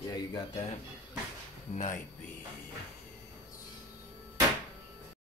Yeah, you got that? Night bee.